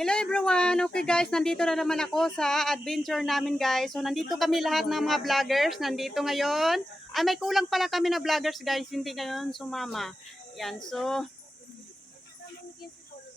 Hello everyone! Okay guys, nandito na naman ako sa adventure namin guys. So nandito kami lahat ng mga vloggers. Nandito ngayon. Ay may kulang pala kami na vloggers guys. Hindi ngayon sumama. Yan, so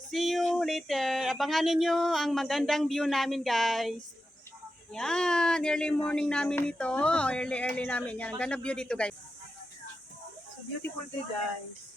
see you later. Abangan ninyo ang magandang view namin guys. Yan, early morning namin ito. Early early namin. Yan, ang ganda view dito guys. So beautiful day guys.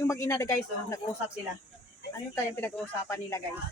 Yung mag-ina na guys, oh, nag-usap sila. Ano yung kayang pinag-uusapan nila guys?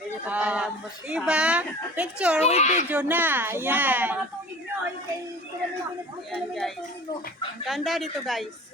Um, diba? Picture with video na. Ayan. Ayan guys. Ang ganda dito guys.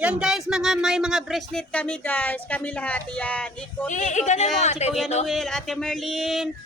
Yan guys, mga may mga bracelet kami guys. Kami lahat. Yan. Ikot, I- ikot mo, yan. Si Kuya. Noel, Ate Merlin.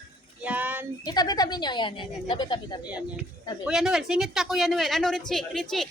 Yan. Itabi-tabi nyo yan. yan, yan. Tabi-tabi tabi. Ayan, yan. Tabi. Kuya Noel, singit ka Kuya Noel. Ano Richie? Richie.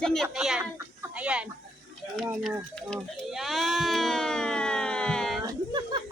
Singit, ayan. Ayan. Ayan.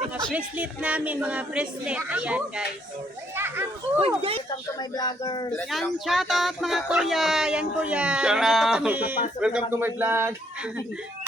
Mga bracelet namin, mga bracelet. Ayan guys. Welcome to my vloggers. Yan, shout out mga kuya. Yan kuya. Shout out! Welcome to my vlog!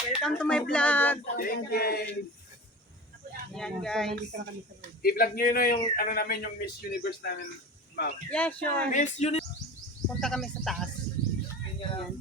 Welcome to my vlog. Thank you! Yan guys. I-vlog nyo yun yung ano namin, yung Miss Universe namin, ma'am. Yeah, sure. Miss Universe! Punta kami sa taas. Ayan.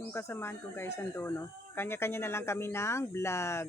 Yung kasamaan ko guys, ando no. Kanya-kanya na lang kami ng vlog.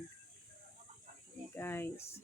Guys.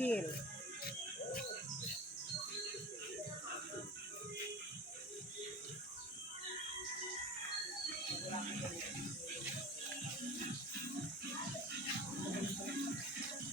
Chill.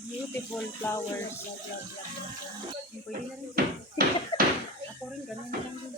Beautiful flowers. Pwede na rin. Ako rin, ganun lang din.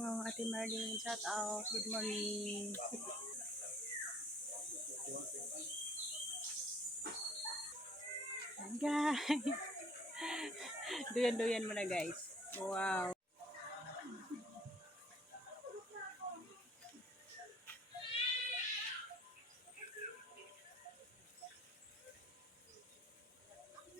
Wow, Ate Marlene, shout out. Good morning. Guys. Duyan-duyan mo na guys. Wow.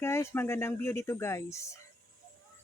Guys, magandang view dito guys.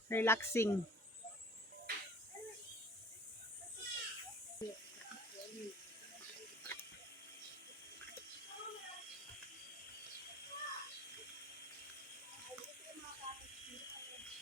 Relaxing.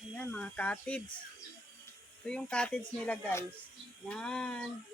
Ayan, mga cottage. Ito yung cottage nila, guys. Yan.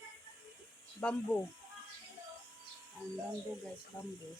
Bamboo. Ang bamboo, guys. Bamboo.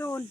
Yun.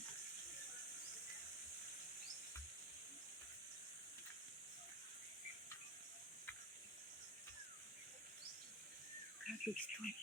Stone.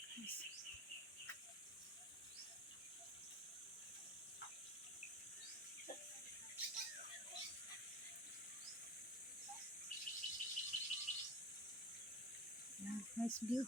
Nice view.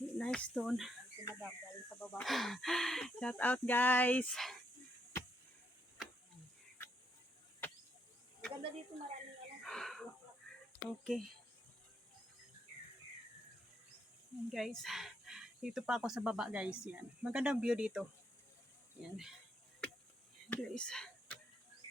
Nice stone. Shout out guys. Maganda dito maraming ano. Okay. Yan guys. Dito pa ako sa baba guys. Yan. Magandang view dito. Yan. Yan, guys.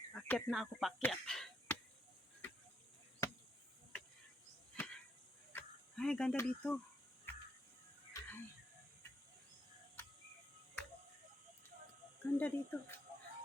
Pakyat na ako pakyat. Ay, ganda dito. Ganda dito.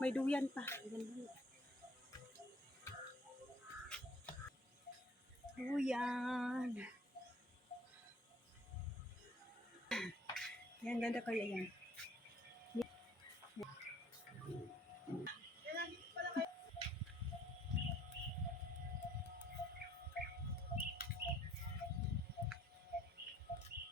May duyan pa. Ganda. Duyan. Yan, ganda kaya yan.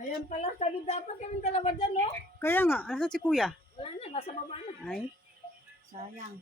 Ayan pala, kami dapat kami dalawa dyan, no? Kaya nga, nasa si kuya? Na, nasa baba na. Ay, Sayang.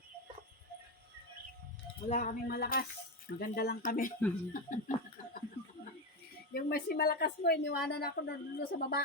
Wala kami malakas. Maganda lang kami. yung may si malakas mo, iniwanan ako na doon sa baba.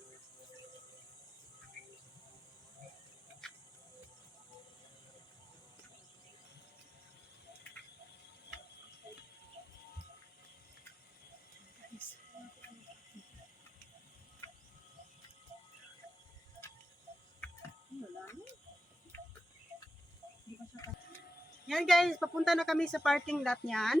Yan guys, papunta na kami sa parking lot niyan.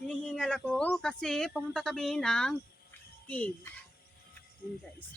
Hinihingal ako kasi pumunta kami ng cave. Yan guys.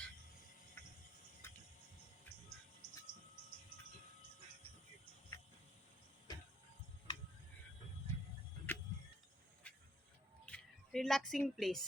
Relaxing place.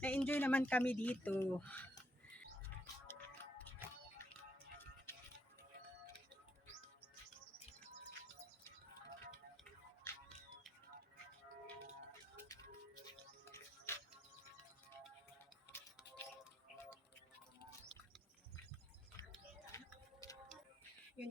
Na-enjoy naman kami dito.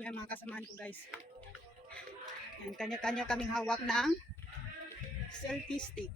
Yung mga kasamahan ko guys. Yan, kanya-kanya kaming hawak ng selfie stick.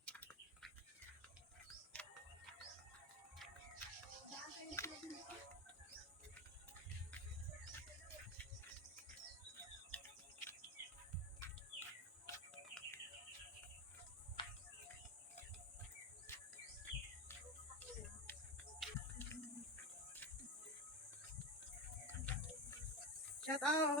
Shout out!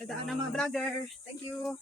Dadaan ng mga vloggers. Thank you.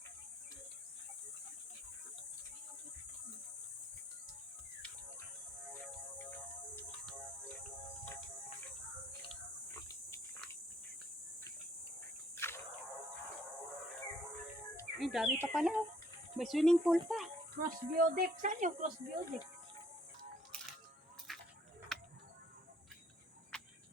Ay, dami pa pala. oh. May swimming pool pa. Cross deck. Saan yung cross view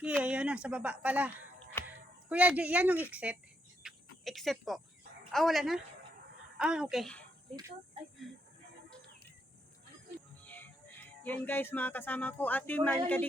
Okay, ayun na, sa baba pala. Kuya, yan yung exit. Exit po. Ah, wala na? Ah, okay. Dito? Ay, Yan guys, mga kasama ko, Ate dyan eh.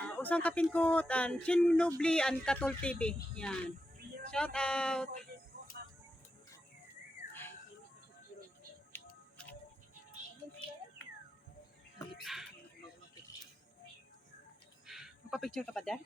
uh, Usang Kapingkot, and Chin Nubli, and Katol TV. Yan. Shout out. Magpa-picture ka pa dyan?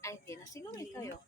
Ay, hindi na. Siguro kayo.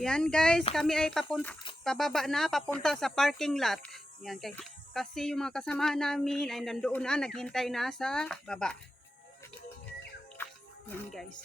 Yan guys, kami ay papunta, pababa na, papunta sa parking lot. Yan kay kasi yung mga kasamahan namin ay nandoon na, naghintay na sa baba. Yan guys.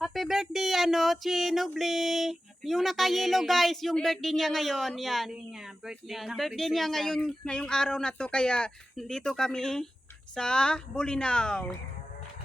Happy birthday, ano, Chinubli. Yung naka-yellow guys, yung birthday niya ngayon. Yan. Birthday Yan, birthday niya ngayon, ngayong araw na to. Kaya dito kami sa Bulinaw.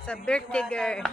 Sa birthday girl.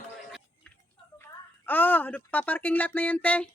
Oh, paparking lot na yan, te.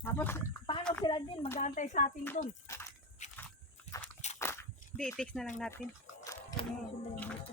Tapos, paano sila din mag-aantay sa atin doon? Di, i-text na lang natin.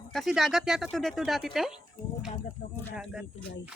Kasi dagat yata to dito dati, te. Oo, dagat na po dagat dito guys.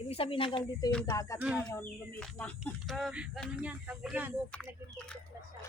Ibig sabihin hanggang dito yung dagat Mm. ngayon, lumit na. Pag, ano yan, tagulan. Naging bundok na siya.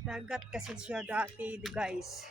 Dagat kasi siya dati, guys.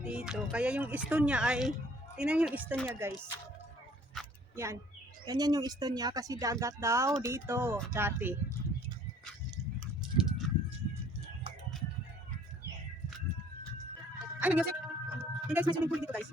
Dito. Kaya yung stone niya ay, tingnan yung stone niya, guys. Yan. Ganyan yung stone niya kasi dagat daw dito, dati. Ay, may music. Hey guys, may swimming pool dito, guys.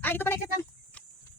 Ay, dito pala exit lang.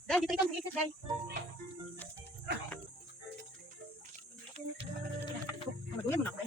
Dahil dito itong exit, guys. Maduyan mo na, guys.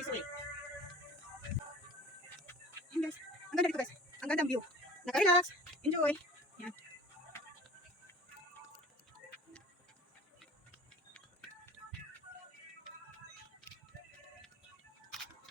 This guys, ang ganda dito guys. Ang gandang view. Naka-relax, enjoy. Yan.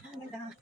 Ang ganda.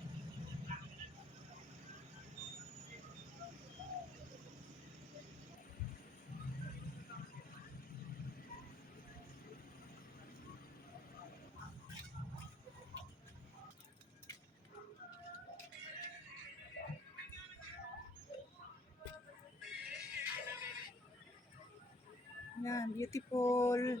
Yan, beautiful.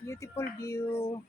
Beautiful view.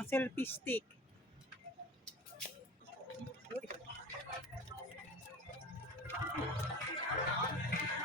Ang Selfie stick.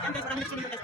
Yan guys, guys.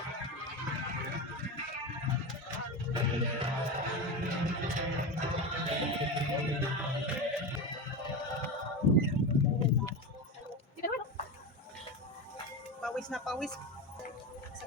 Pawis na pawis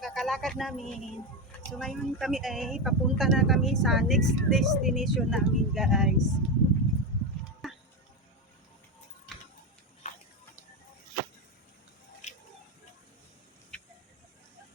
sa kakalakad namin. So ngayon kami ay papunta na kami sa next destination namin guys.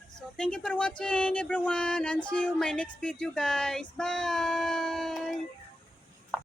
So thank you for watching everyone and see you my next video guys. Bye!